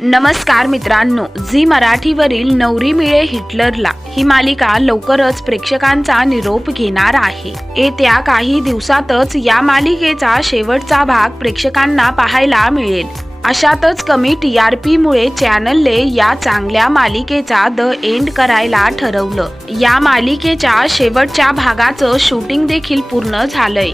नमस्कार मित्रांनो झी मराठीवरील नवरी मिळे हिटलरला ही मालिका लवकरच प्रेक्षकांचा निरोप घेणार आहे. येत्या काही दिवसातच या मालिकेचा शेवटचा भाग प्रेक्षकांना पाहायला मिळेल. अशातच कमी टी आर पी मुळे चॅनलने या चांगल्या मालिकेचा द एंड करायला ठरवलं. या मालिकेच्या शेवटच्या भागाचं शूटिंग देखील पूर्ण झालंय.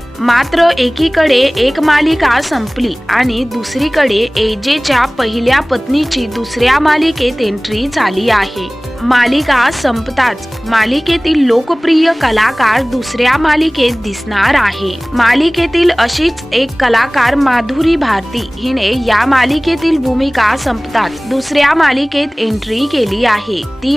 मात्र एकीकडे एक मालिका संपली आणि दुसरीकडे एजेच्या पहिल्या पत्नीची दुसऱ्या मालिकेत एंट्री झाली आहे. मालिका संपताच. मालिकेतील लोकप्रिय कलाकार दुसऱ्या मालिकेत दिसणार आहे. मालिकेतील अशीच एक कलाकार माधुरी भारती. हिने या मालिकेतील भूमिका संपताच दुसऱ्या मालिकेत एंट्री केली आहे. ती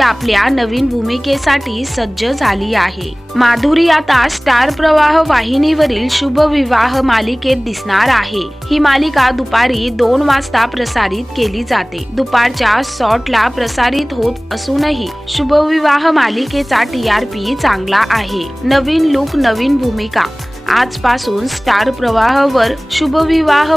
आपल्या नवीन भूमिकेसाठी सज्ज झाली आहे. माधुरी आता स्टार प्रवाह वाहिनीवरील शुभ विवाह मालिकेत दिसणार आहे. ही मालिका दुपारी दोन वाजता प्रसारित केली जाते. दुपारच्या शॉटला प्रसारित होत असूनही शुभविवाह मालिकेचा टी आर पी चांगला आहे. नवीन लुक नवीन भूमिका. आजपासून स्टार प्रवाहवर शुभविवाह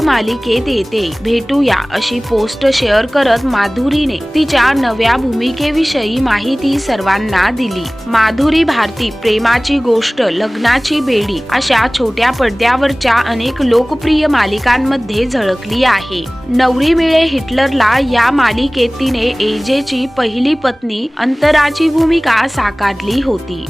मालिकेत येते. भेटूया अशी पोस्ट शेअर करत माधुरीने तिच्या नव्या भूमिकेविषयी माहिती सर्वांना दिली. माधुरी भारती प्रेमाची गोष्ट लग्नाची बेडी अशा छोट्या पडद्यावरच्या अनेक लोकप्रिय मालिकांमध्ये झळकली आहे. नवरी मिळे हिटलरला या मालिकेत तिने एजेची पहिली पत्नी अंतराची भूमिका साकारली होती.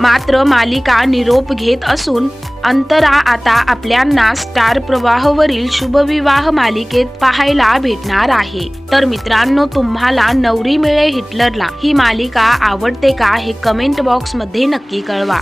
मात्र मालिका निरोप घेत असून अंतरा आता आपल्यांना स्टार प्रवाहवरील शुभविवाह मालिकेत पाहायला भेटणार आहे. तर मित्रांनो तुम्हाला नवरी मिळे हिटलरला ही मालिका आवडते का हे कमेंट बॉक्समध्ये नक्की कळवा.